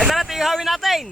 Ito na, tingawin natin.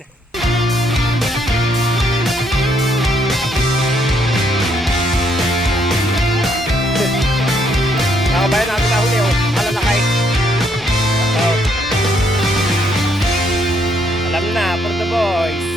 Nakabayan natin oh. Malalakay. Oh. Alam na, for the boys.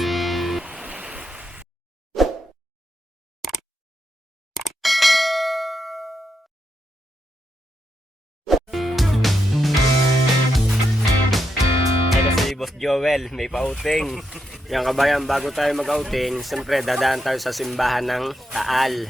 Boss Joel, may pauting. Yan kabayan, bago tayo mag-outing, siyempre dadaan tayo sa simbahan ng Taal.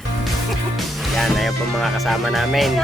Yan, ayan po mga kasama namin.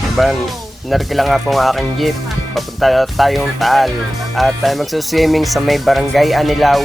Kabayan, narkila nga po ang aking jeep. Papunta tayong Taal. At tayo magsuswimming sa may barangay Anilaw,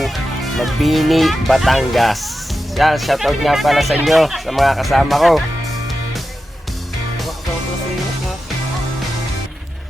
Mabini, Batangas. Yan, shoutout nga pala sa inyo, sa mga kasama ko.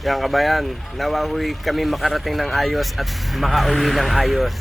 Yan kabayan, nawahui kami makarating ng ayos at makauwi ng ayos.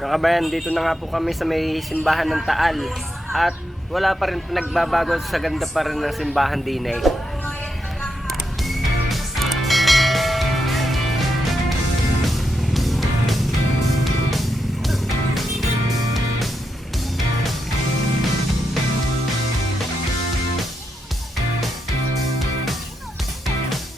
Yan kabayan, dito na nga po kami sa may simbahan ng Taal. At wala pa rin nagbabago sa ganda pa rin ng simbahan din eh.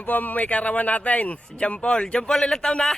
Ayan po ang may karawan natin, si Jampol. Jampol, ilang taon na?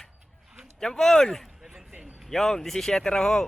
Jampol! 17. Yung, 17 raw ho.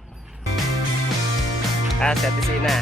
Ah, 17 na.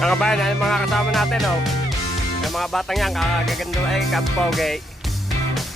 Ang kabayan, ay mga kasama natin, oh. Ang mga batang yan, kakagagando ay kapogay.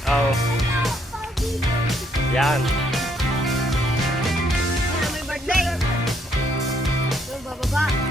Oh. Yan. Birthday. Bababa.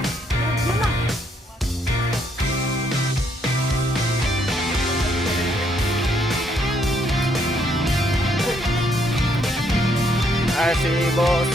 Ah, si Boss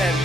Sen.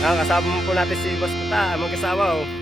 Ah, kasama po natin si Boss Tuta, ang mag-asawa oh.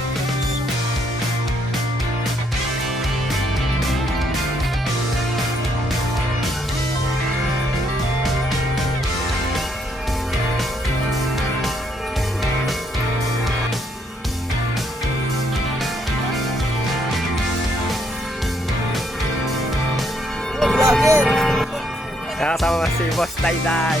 Nakasama si Boss Tayday.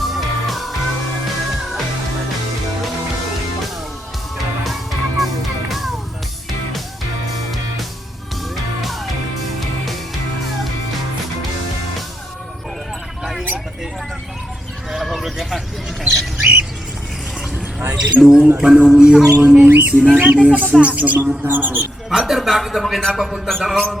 Noong panahon yun, sinabi ni Jesus sa mga tao, Father, bakit naman kayo napapunta doon?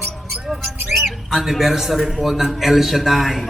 Anniversary po ng El Shaddai.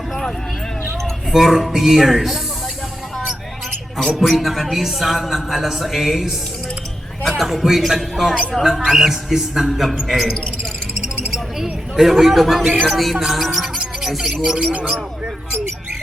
40 years. Ako po'y nakanisan ng alas 6 at ako po'y nag-talk ng alas 10 ng gabi. Kaya ako'y dumating kanina ay siguro yung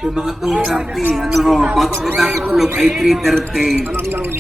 yung mga 2.30, ano ho, bago ko nakatulog ay 3.30.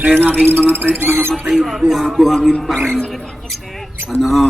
Kaya ang aking mga, mga mata yung buha-buhangin pa rin. Ano ho,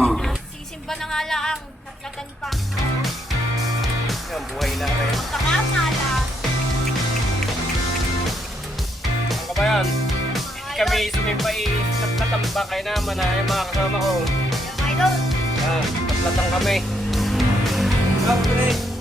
Sisimba na nga lang. Nagkatalipa. Yung buhay na rin. Pagkakamalas. Ang kabayan, kami sumimpay nagtatambak kayo naman na yung mga kasama ko. Yung idol. Ah, kami. Yan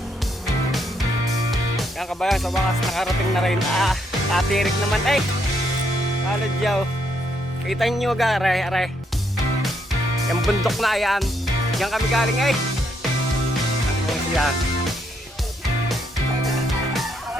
kabayan, sa wakas nakarating na rin. Ah, tatirik naman. Ay! Kaladyaw. Kita nyo ga, are, are. Yung bundok na yan. Diyan kami galing ay. Ano mo siya?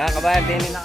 Yan kabayan, dinin na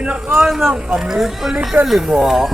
kamay. Pinakanan kami, palikali mo.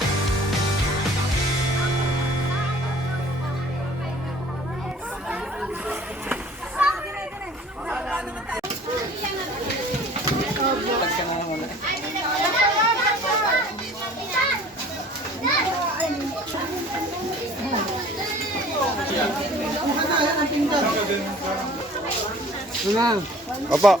Opo.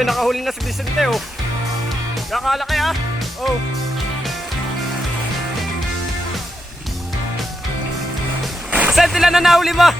Oy, nakahuli na si Vicente oh. Nakala kaya? Oh. Saan sila na nahuli mo?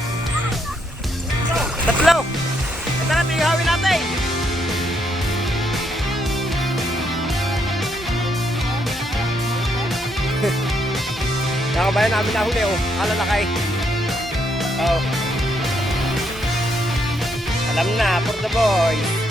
Tatlo. Ito na, tingawin natin. Nakabayan namin nahuli oh. Alalakay. Oh. Alam na, for the boys.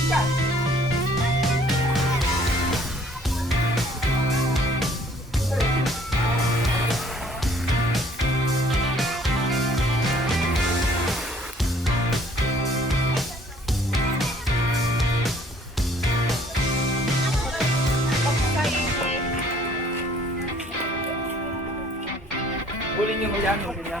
Niyo yan, huli niya.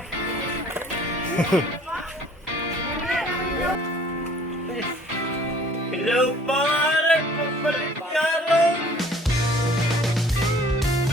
Hello, pare! Pabalik ka ron!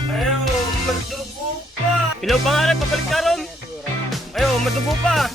Ayaw, madugo pa! Hello, pare! Pabalik ka ron! Ayaw, madugo pa!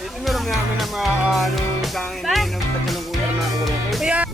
Ito meron namin na mga ano, tangin na yun, nagtatulungan na ako.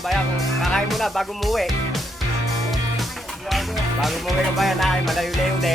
Nakabaya kung kakain mo na bago umuwi. Bago umuwi ka bayan ay malayo-layo din.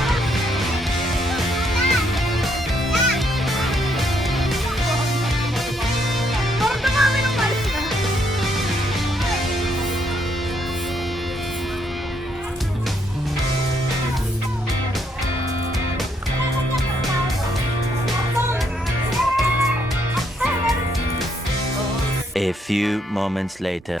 A few moments later.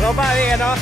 Tropa, eh, ano?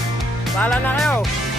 Bahala na kayo.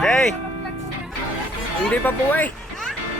Okay. Hindi pa po eh.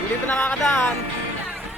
Hindi pa nakakadaan.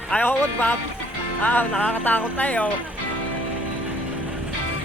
Ayaw ko Bob. Ah, nakakatakot tayo.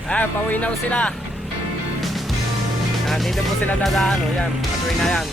Ah, pauwi na sila. Ah, dito po sila dadaan. O, yan. Patuloy na yan.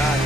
Yan.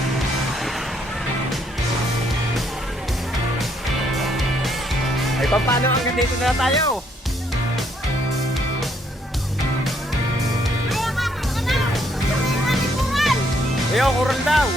Ay, pa- paano hanggang dito na tayo? Ayaw, kural daw.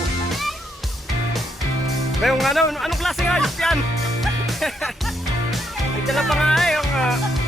Ba yung ano, anong klaseng ayos yan? Nagdala pa nga eh, yung... ah,